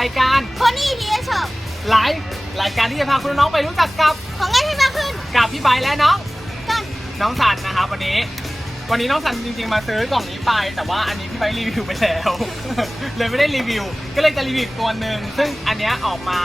รายการโพนี่ทีช็อปไลฟ์รายการที่จะพาคุณน้องไปรู้จักกับของง่ายที่มากขึ้นกับพี่ใบร์ทและน้องกันน้องสันนะครับวันนี้ วันนี้น้องสันจริงๆมาซื้อกล่องนี้ไป แต่ว่าอันนี้พี่ไบร์ทรีวิวไปแล้ว เลยไม่ได้รีวิว ก็เลยจะรีวิวอีกตัวหนึ่งซึ่งอันเนี้ยออกมา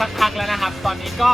สักพักแล้วนะครับ ตอนนี้ก็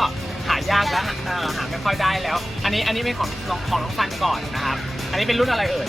หายากแล้วเอ่อหาไม่ค่อยได้แล้ว อันนี้อันนี้เป็นของของของน้องสันก่อนนะครับ อันนี้เป็นรุ่นอะไรเอ่ย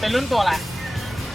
เป็นรุ่นตัวอะไร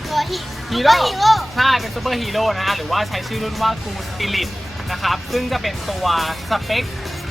ตัวฮีฮีโร่ฮีโร่ใช่เป็นซูเปอร์ฮีโร่นะฮะหรือว่าใช้ชื่อรุ่นว่ากูสปิริตนะครับ ซึ่งจะเป็นตัวสเปค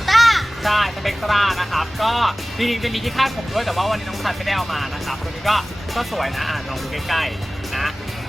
ต้าใช่สเปกตรานะครับ ก็จริงๆจะมีที่คาดผมด้วยแต่ว่าวันนี้น้องทันไม่ได้เอามานะครับ ตัวนี้ก็ก็สวยนะอะลองดูใกล้ๆนะ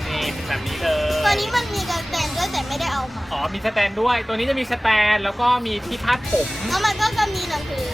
นี่เป็นแบบนี้เลยตัวนี้มันมีกระแตนด้วยแต่ไม่ได้เอามาอ๋อมีสแตนด้วย ตัวนี้จะมีสแตนแล้วก็มีที่คาดผมแล้วมันก็จะมีหนังสือ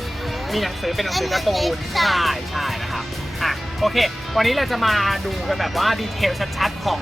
มีหนังสือเป็นหนังสือการ์ตูนใช่ใช่ใช่นะครับ อะโอเค วันนี้เราจะมาดูกันแบบว่าดีเทลชัดๆ ของ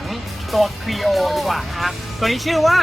ตัวครีโอดีกว่านะครับตัวนี้ชื่อว่า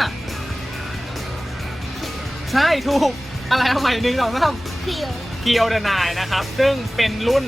ใช่ถูก อะไรเอาใหม่หนึ่งสองสามครีโอครีโอเดนายนะครับ ซึ่งเป็นรุ่น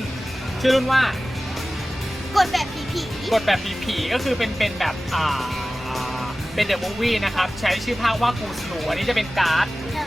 ชื่อรุ่นว่า กดแบบผีผีกดแบบผีๆก็คือเป็นเป็นแบบอ่าเป็นเดอะมูฟวี่นะครับ ใช้ชื่อภาคว่ากูสลูอันนี้จะเป็นการ์ด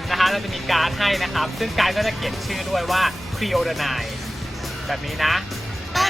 นะฮะเราจะมีการ์ดให้นะครับ ซึ่งการ์ดก็จะเขียนชื่อด้วยว่า c r e o d e n i แบบนี้นะตอ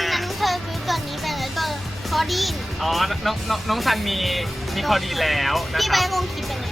นนั้นเธอซื้อตัวนี้เป็นอะไรตัวคอดีนอ๋อ น้องน้องน้องซันมีมีพอดีแล้วนะพี่คใบรับงงคิดเป็นอะไร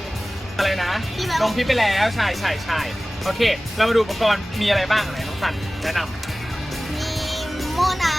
อะไรนะ พี่ใบลงพิมพ์ไปแล้ว ใช่ใช่ใช่โอเค เรามาดูอุปกรณ์มีอะไรบ้างไหนน้องซันแนะนำ มีโม่น้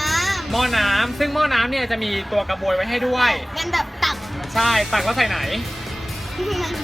หม้อน้ำซึ่งหม้อน้ำเนี่ยจะมีตัวกระบวยไว้ให้ด้วยำเป็นแบบตักใช่ตักแล้วใส่ไหน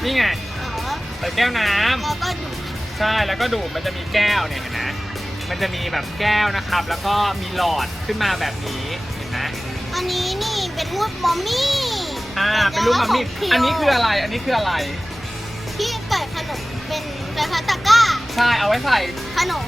นี่ไง อ๋อใส่แก้วน้ำแล้วก็ดูดใช่แล้วก็ดูดมันจะมีแก้วเนี่ยเห็นไห มมันจะมีแบบแก้วนะครับ แล้วก็มีหลอดขึ้นมาแบบนี้เห็นไหมอันนี้นี่เป็นรูปมอมมี่อ่าเป็นรูปมัมมี่ขงอันนี้คืออะไรอันนี้คืออะไร ที่เกิดขนมเป็นกระทะตะกร้า ใช่เอาไว้ใส่ ขนม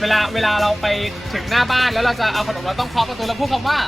เวลาเวลาเราไปถึงหน้าบ้านแล้วเราจะเอาขนมเราต้องเคาะประตูแล้วพูดคำว่า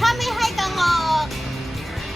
ถ้าไม่ให้กังออก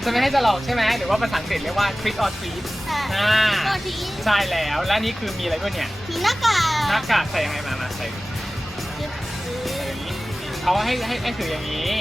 จะไม่ให้จะหลอกใช่ไหมหรือว่าภาษาอังกฤษเรียกว่า trick or treat ค่ะอ่าก็ทีใช่แล้วและนี่คือมีอะไรด้วยเนี่ย มีหน้ากากหน้ากากใส่ยังไงมามาใส่ เขาให้ให้ให้ถืออย่างนี้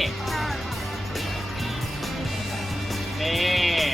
นี่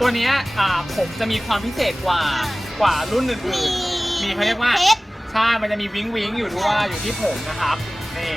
ตัวเนี้ยอ่าผมจะมีความพิเศษกว่ากว่ารุ่นอื่มีนๆ มีเขาเรียกว่า เพชร ใช่ มันจะมีวิงวิงอยู่ด้วยอยู่ที่ผมนะครับ นี่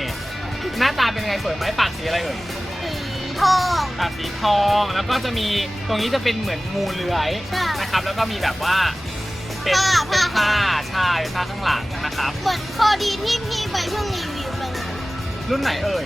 หน้าตาเป็นไงสวยไหมปากสีอะไรเอ่ย สีทองปากสีทองแล้วก็จะมีตรงนี้จะเป็นเหมือนงูเลื้อยใช่ นะครับ แล้วก็มีแบบว่า เป็นผ้าเป็นผ้า ผ้าใช่เป็นผ้าข้างหลังนะครับ เหมือนข้อดีที่พี่ไปเพิ่งรีวิวไปเลยรุ่นไหนเอ่ย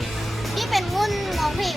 ที่เป็นรุ่นร้องเพลง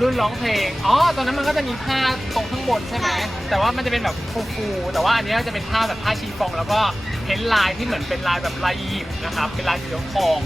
รุ่นร้องเพลง อ๋อ ตอนนั้นมันก็จะมีผ้าตรงข้างบนใช่ไหม ใช่ แต่ว่ามันจะเป็นแบบฟูๆแต่ว่าอันเนี้ยจะเป็นผ้าแบบผ้าชีฟอง แล้วก็เพ้นลายที่เหมือนเป็นลายแบบลายอียิปต์นะครับ เป็นลายสีทอง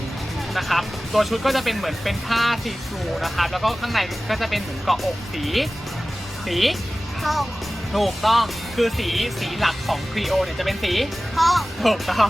นะครับ ตัวชุดก็จะเป็นเหมือนเป็นผ้าสีทรูนะครับ แล้วก็ข้างในก็จะเป็นเหมือนเกาะอกสี สี ทอง ถูกต้องคือสีสีหลักของครีโอเนี่ยจะเป็นสีทองถูกต้อง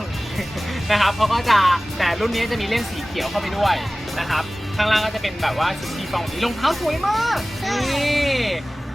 นะครับเขาก็จะแต่รุ่นนี้จะมีเล่นสีเขียวเข้าไปด้วยนะครับ ข้างล่างก็จะเป็นแบบว่าสีฟองนี้รองเท้าสวยมากใช่นี่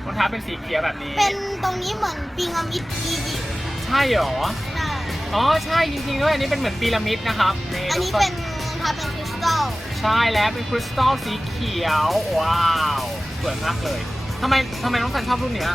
รองเท้าเป็นสีเขียวแบบนี้ เป็นตรงนี้เหมือนปีรามิดอียิปต์ใช่เหรอใช่อ๋อใช่จริงๆด้วยอันนี้เป็นเหมือนพีระมิดนะครับอันนี้ทุกคเป็นรองเท้าเป็นคริสตัลใช่แล้วเป็นคริสตัลสีเขียวว้าวสวยมากเลยทำไมทำไมน้องสันชอบรุ่นเนี้ย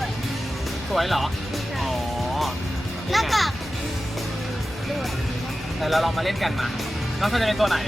ก็เลยสวยเหรอ อ๋อหน้ากากด้วยแต่เราลองมาเล่นกันมา น้องสันจะเป็นตัวไหน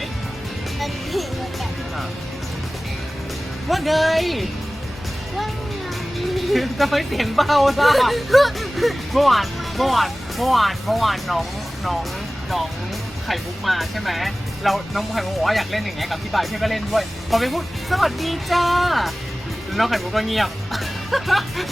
อันนี้เหมือนกันอะว่าไงว่าไงทำไมเสียงเบาล่ะเมื่อวานเมื่อวานเมื่อวานเมื่อวานน้องน้องน้องไข่มุกมาใช่ไหมเราน้องไข่มุกบอกว่าอยากเล่นอย่างเงี้ยกับพี่บายพี่ก็เล่นด้วยพอไปพูดสวัสดีจ้าแล้ว น้องไข่มุกก็เงียบ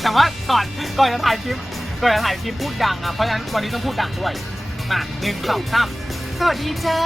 แต่ว่าก่อนก่อนจะถ่ายคลิปก่อนจะถ่ายคลิปพูดดังอะเพราะฉะนั้นวันนี้ต้องพูดดังด้วยมาหนึ่งสองสามสวัสดีจ้า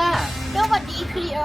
สวัสดีครีโอ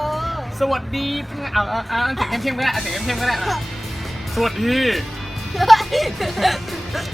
สวัสดีเพื่อนเอาเอาเอาเอาเสียงเข้มๆก็ได้เอาเสียงเข้มๆก็ได้อะสวัสดี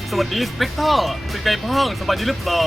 สวัสดีสเปกเตอร์เป็นไงบ้างสบายดีหรือเปล่า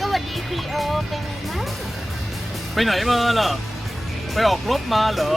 สวัสดีครีโอเป็นไงบ้างไปไหนมาล่ะ ไปออกรบมาเหรอ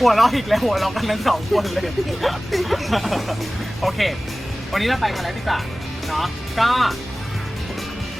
หัวเราะอีกแล้วหัวเราะกันทั้งสองคนเลย โอเค วันนี้เราไปกันแล้วดีกว่าเนาะก็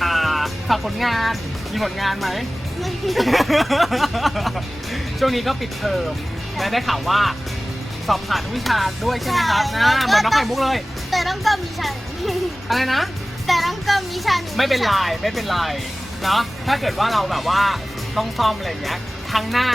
อ่าฝากผลงานมีผลงานไหม ช่วงนี้ก็ปิดเทอมและได้ข่าวว่า สอบผ่านวิชาด้วยใช่ไหมครับใช่ นะเหมือนน้องไข่มุกเลย แต่ต้องก็มีชาอะไรนะ แต่ต้องก็มีชาหนึ่งไม่เป็นไรไม่เป็นไรเนาะถ้าเกิดว่าเราแบบว่าต้องซ่อมอะไรอย่างเงี้ย ครั้งหน้า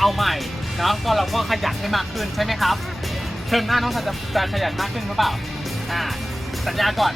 เอาใหม่เนาะก็เราก็ขยันให้มากขึ้นใช่ไหมครับเทอมหน้าน้องสันจะจะขยันมากขึ้นหรือเปล่าอ่า สัญญาก่อน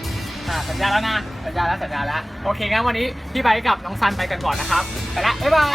อ่าสัญญาแล้วนะ สัญญาแล้วสัญญาแล้ว โอเคงั้นวันนี้พี่ไบค์กับน้องซันไปกันก่อนนะครับ ไปละ บ๊ายบาย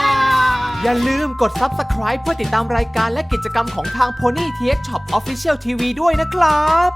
อย่าลืมกด Subscribe เพื่อติดตามรายการและกิจกรรมของทาง Pony TX Shop Official TV ด้วยนะครับ